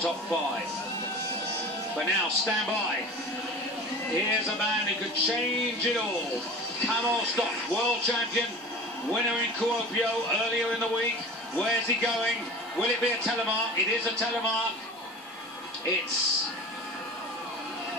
top five. But now, stand by. Here's a man who could change it all. Kamil Stoch, world champion, winner in Kuopio earlier in the week. Where's he going? Will it be a telemark? It is a telemark. It's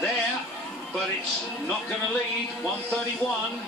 there, but it's not going to lead. 131.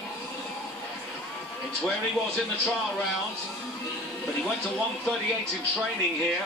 It's where he was in the trial round, but he went to 138 in training here.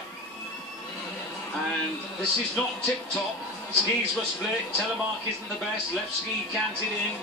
And this is not tip-top. Skis were split. Telemark isn't the best. Left ski canted in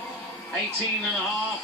18 and a half.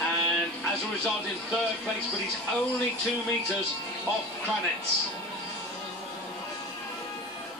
And as a result, in third place, but he's only two meters off Kranjec.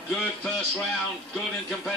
Good first round, good and competitive.